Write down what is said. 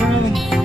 running.